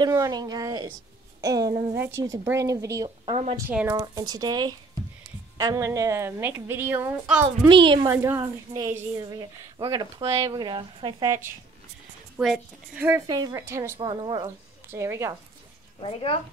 Good morning, guys, and I'm back to you with a brand new video on my channel. And today, I'm gonna make a video of me and my dog Daisy over here. We're gonna play. We're gonna play fetch with her favorite tennis ball in the world. So here we go. Ready, girl?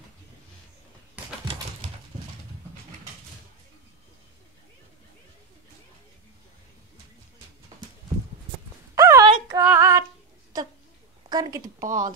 Oh, I got the. Gotta get the ball.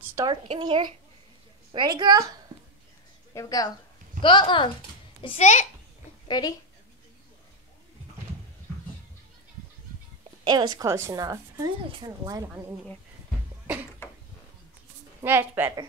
It's dark in here. Ready, girl? Here we go. Go along. Is it? Ready? It was close enough. I'm gonna turn the light on in here. That's better.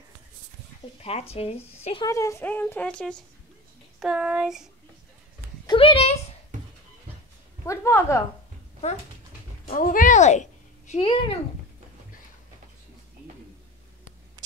There's patches. Say hi to fan patches. Guys. Come here, Dace. Where'd the ball go? Huh? Oh, really? She's eating.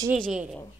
Eating.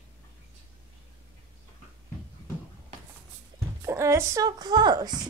Uh, it's so close.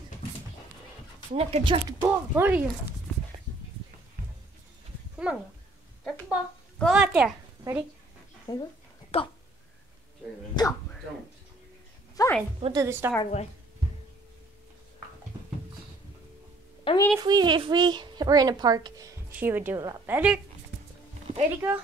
Not gonna drop the ball, What are you? Come on, drop the ball. Go out there. Ready? Go. Go. Don't. Fine. We'll do this the hard way. I mean, if we if we were in a park, she would do a lot better. Ready, go.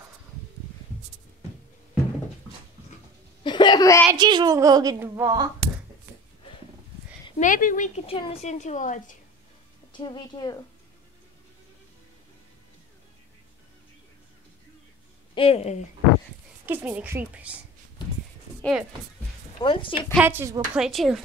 Matches will go get the ball. Maybe we could turn this into a two v two. Ew. Gives me the creepers. Here, let's see if Patches will play too.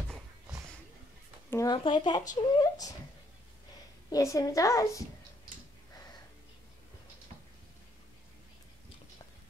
You want to play Patches? Yes, and it does.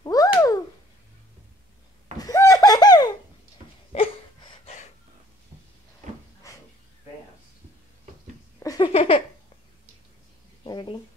Woo! Fast. Ready?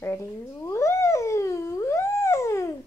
Ready? Woo! Woo!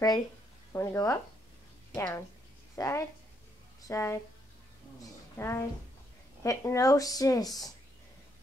Ready? Want to go up? Down. Side. Side. Side. Hypnosis.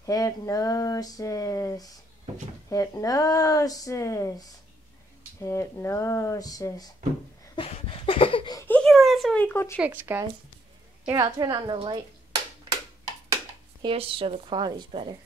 Hypnosis. Hypnosis. Hypnosis. he can learn so many cool tricks, guys. Here, I'll turn on the light. Here, so the quality's better.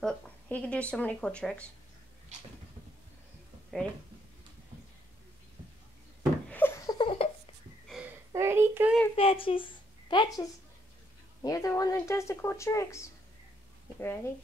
Look, he can do so many cool tricks. Ready? Ready? Come here, Patches. Patches. You're the one that does the cool tricks. You ready?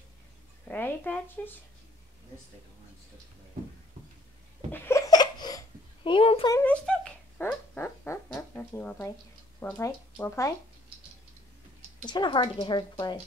Ready, Patches? Mystic wants to play. you want to play Mystic? Huh? Huh? Huh? Huh? huh? You want to play? Want to play? Want to play? It's kind of hard to get her to play.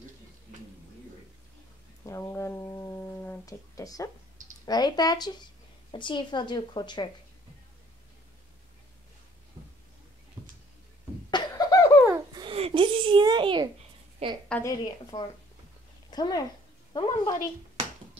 You're just being weird. I'm gonna take this up. Ready, Patches? Let's see if I'll do a cool trick. Did that? Here. Here, I did it for him. Come here. Come on, buddy.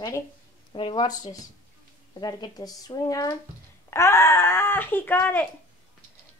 Ready? Ready? Watch this. I gotta get this swing on. Ah! He got it.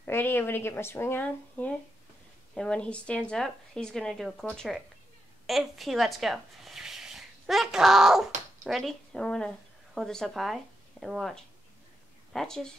Ready? I'm gonna get my swing on here. And when he stands up, he's gonna do a cool trick. If he lets go. Let go! Ready? I'm gonna hold this up high and watch. Patches.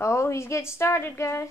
Oh, he's getting started, guys.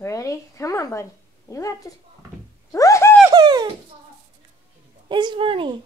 Ready? Come on, buddy. You have to. it's funny.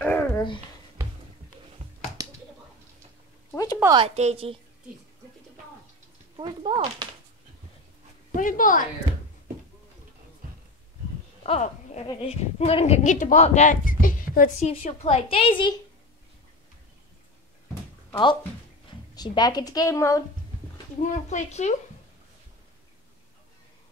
Urgh. Where's the ball at, Daisy? Where's the ball? Where's the ball? at? There. Oh, there it is. I'm gonna get the ball, guys. Let's see if she'll play. Daisy! Oh, she's back into game mode. You wanna play too?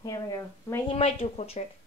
Here we go. Might, he might do a cool trick.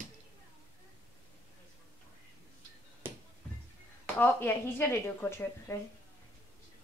Oh, yeah, he's gonna do a cool trick. Ready?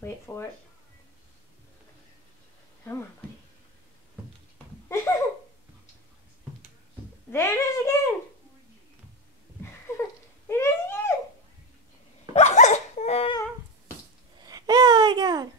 Wait for it. Come on, buddy. there it is again. there it is again. oh my god.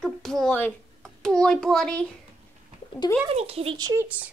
Good boy. Good boy, buddy. Do we have any kitty treats?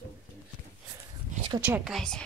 Don't think so. Let's go check, guys.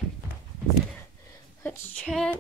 Let's check.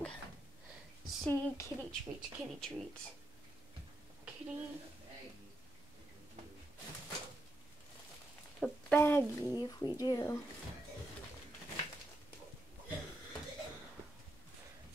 See, kitty treats, kitty treats. Kitty. A baggie if we do.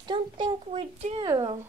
Don't think we do.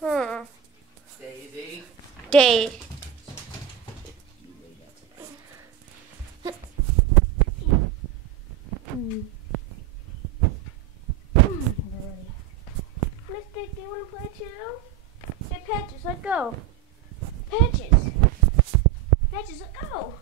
Huh. Daisy. Dave. You lay that to Hmm. Mystic, do you want to play too? Hey, Patches, let go. Patches. Patches, let go.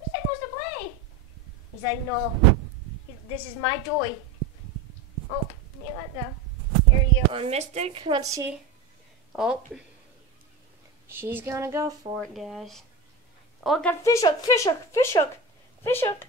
Mystic wants to play. Like, no. This is my toy. Oh, let go. Here you go. On Mystic, let's see. Oh. She's gonna go for it, guys. Oh, I got fish hook, fish hook, fish hook, fish hook.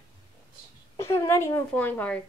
I'm not even pulling hard.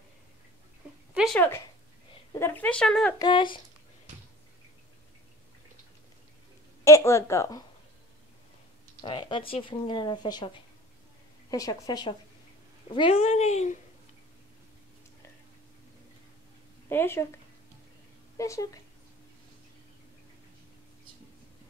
Fish hook. We got a fish on the hook, guys. It let go. Alright, let's see if we can get another fish hook. Fish hook, fish hook. Reel it in. Fish hook. Fish hook.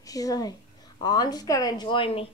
She's like, oh, I'm just gonna enjoy me.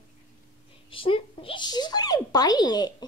She's, she's be biting it.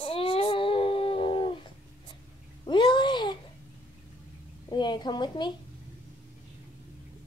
Mm, Reel it. You gonna come with me?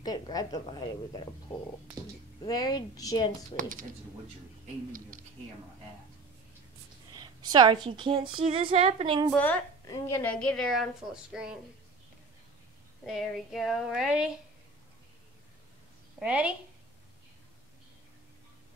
Gonna grab the line and we're gonna pull very gently. Attention what you're aiming your camera at. Sorry if you can't see this happening, but I'm gonna get her on full screen. There we go. Ready? Ready?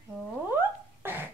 Oh. Catch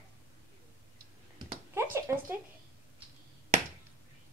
it, Mystic.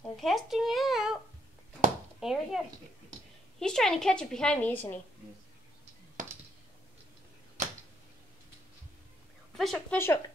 I'm casting it out. There we go. He's trying to catch it behind me, isn't he? Fish hook, fish hook.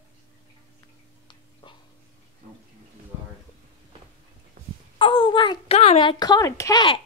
Oh my god, I caught a cat.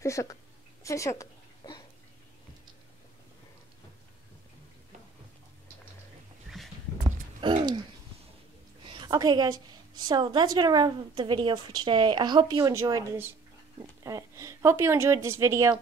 Fish hook. Fish hook. okay, guys. So that's gonna wrap up the video for today. I hope you enjoyed this. I hope you enjoyed this video.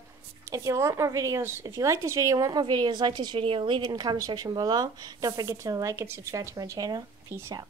If you want more videos, if you like this video, want more videos like this video, leave it in the comment section below. Don't forget to like and subscribe to my channel. Peace out.